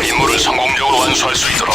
임무를 성공적으로 완수할 수 있도록!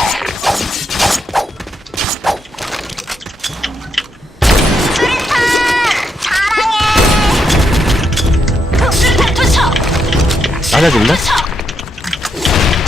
맞아줄래?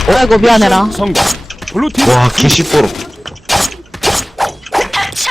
아이고 미안해라 성공. 블루팀 와 개씨뽀로 닥쳐!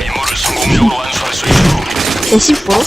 임무를 성공적으로 완수할 수 있도록 개씹보로?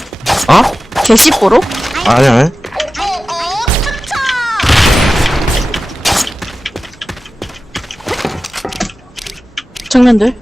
어? 개씹보로? 아니 아니. 청년들?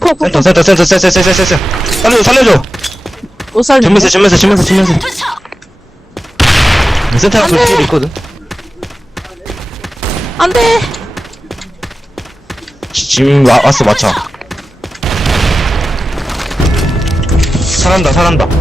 폭폭 센터 센터 센터 센터 센터 센터 살려줘 살려줘. 못 살리네. 전면세 전면세 전면세 전면세! 센터 앞에 필 있거든. 안돼! 지- 지금 와, 왔어 맞춰 살한다 살한다.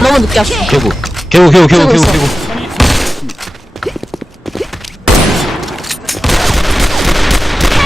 너무 늦게 왔어. 개구 개구 개구 개구 개구 개구. 있어. 개구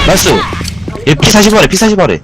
나이스 얘 P40발에 P40발에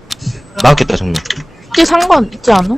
나왔겠다 정면 이게 상관 있지 않아?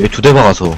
얘두대 박아서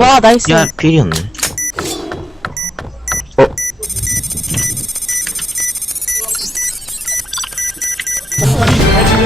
와 나이스 야 필이었네 어?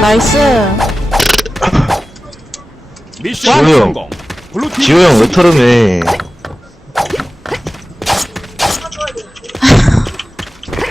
나이스 미션 뭐야? 성공. 블루팀 지호 형 웨터룸에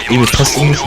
이미 탔으면서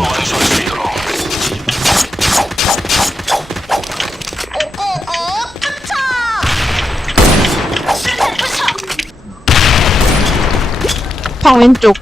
방 왼쪽.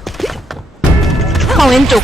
방 왼쪽.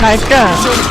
나이스.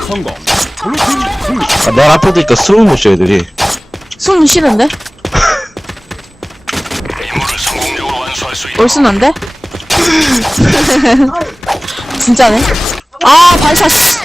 성공. 블루팀 승리. 아, 내 앞에도 있까 숨을 못 쉬어 애들이. 숨 쉬는데? 임무를 성공적으로 완수할 수 있도록 올순한데? 진짜네. 아 반샷. 씨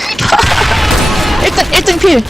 1등 1등 필.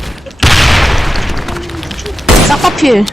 싹다 필.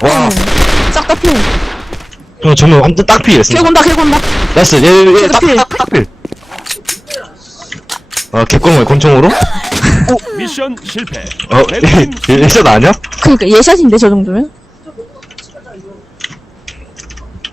와. 싹다 필 형 정말 완전 딱 필이었어 개곤다 개곤다 나이스 필. 얘얘딱딱필 아 개꿀물 권총으로? 미션 실패. 어? 레드팀 승리. 예샷 아니야? 그니까 예샷인데 저 정도면?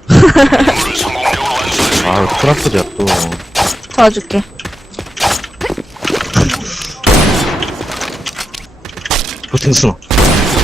아 크라프트야 또 도와줄게 보팅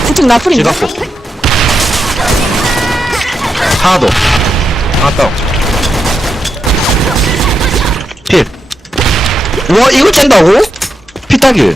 부팅 나풀인가? 찌각고 하나 더 하나 다운 필와 이걸 짠다고? 피따길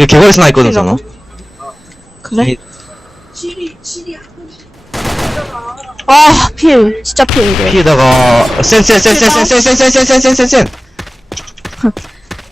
얘 개거리 스나 있거든 저는 그래? 아, 필. 진짜 필, 이게. 피에다가 센센센센센센센센센센센센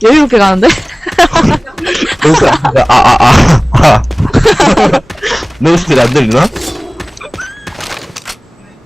여유롭게 가는데? 아아아아 너 스틸 안 들리나?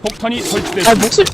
폭탄이 아, 설치됐습니다. 목소리.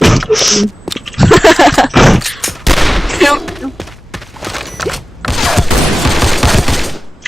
그냥.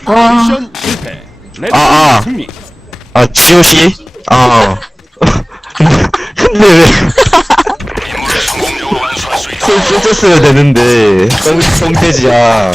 와, 미션 실패. 레드팀 아, 아. 승리. 아 지오씨? 아 근데 왜손 쏘셨어야 되는데 성, 성태지야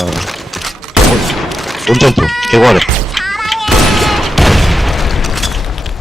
원점프 개괄해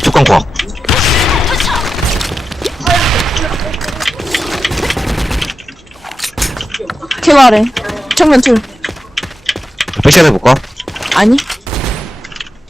촉광과학 개발해. 정면 둘. 백샷 해볼까? 아니?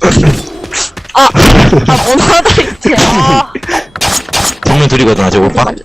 아, 아, 뭐하다, 이제. 아. 정면 둘이거든 아직 오빠 네.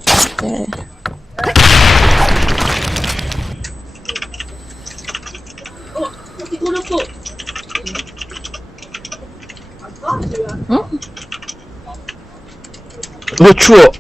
왜 추워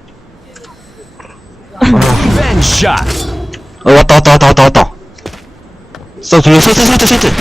샷. 어 왔다 왔다 왔다 왔다 왔다 써 돌려 설대 설대 설대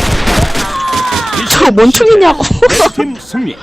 저거 뭔 춤이냐고. 레드팀 승리.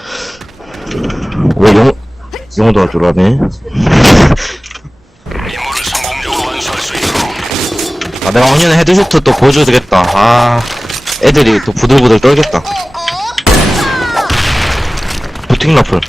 왜 영어 영어도 할줄 아네 임무를 성공적으로 완수할 수 있도록 아, 내가 언니는 헤드슈트 또 보여줘야 되겠다. 아, 애들이 또 부들부들 떨겠다. 부팅 라플.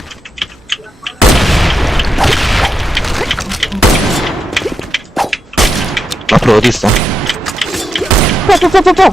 라플 어디 있어? 포포포포포.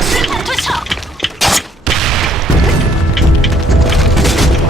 수류탄 투척.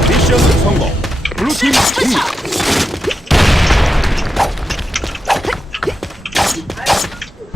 미션 성공. 블루팀 승리.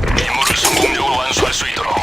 임무를 성공적으로 완수할 수 있도록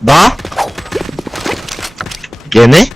나? 얘네?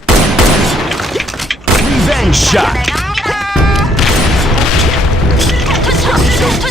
리벤지 샷.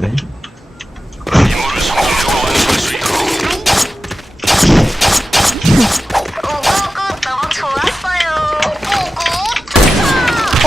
네? 임무를 성공적으로 완수할 수 있도록 오구구 너무 좋았어요. 오구.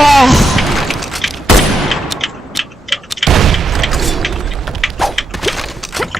와.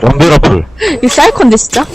원배 라플. 이 사이콘데, 진짜?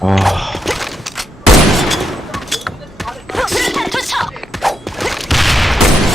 아, 수류탄 투척.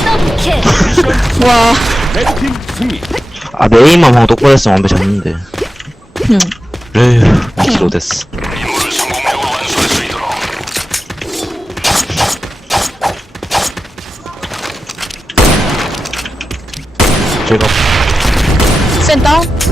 더블킬. 와. 레드팀 승리. 아, 메인만 하고 똑바로 했으면 원배 졌는데. 응. 에휴, 2kg 됐어. 제가 센터. 수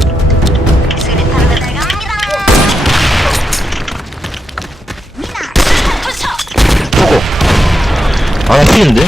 아, 나 피인데?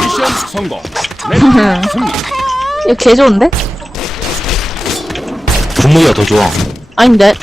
미션 성공. 승리. 이거 개 좋은데? 분무기가 더 좋아. 아닌데.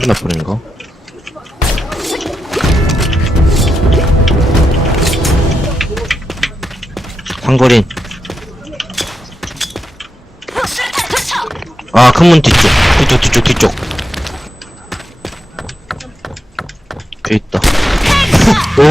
라플인가? 상거린. 수류탄 투척. 아, 큰 문 뒤쪽. 뒤쪽, 뒤쪽, 뒤쪽. 돼 있다. 오.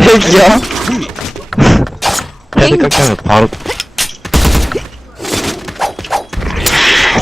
핵이야? 헤드 깎이면 바로.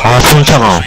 아, 손차가.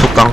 속강.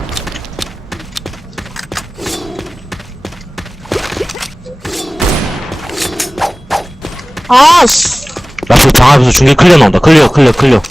아, 씨. 라플 방 앞에서 중계 클리어 나온다. 클리어, 클리어, 클리어.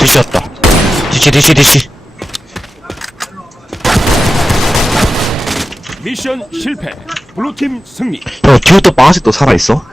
뒤치였다. 뒤치, 뒤치, 뒤치. 미션 실패. 블루팀 승리. 형, 뒤에 또 방아식 또 살아있어?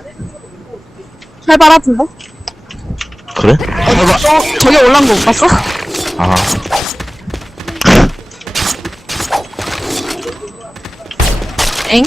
활발하던데? 그래? 어, 저기 올라온 거 못 봤어? 아. 엥?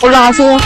올라가세요.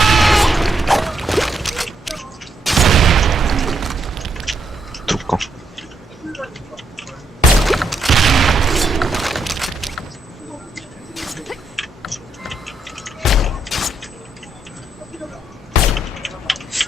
두꺼.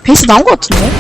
베이스 나온 거 같은데?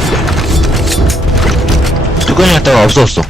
두꺼이 할 데가 없었어.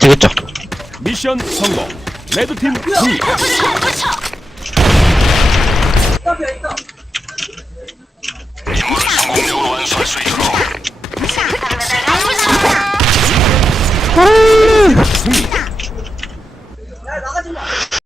되겠죠? 미션 성공. 레드팀 승리.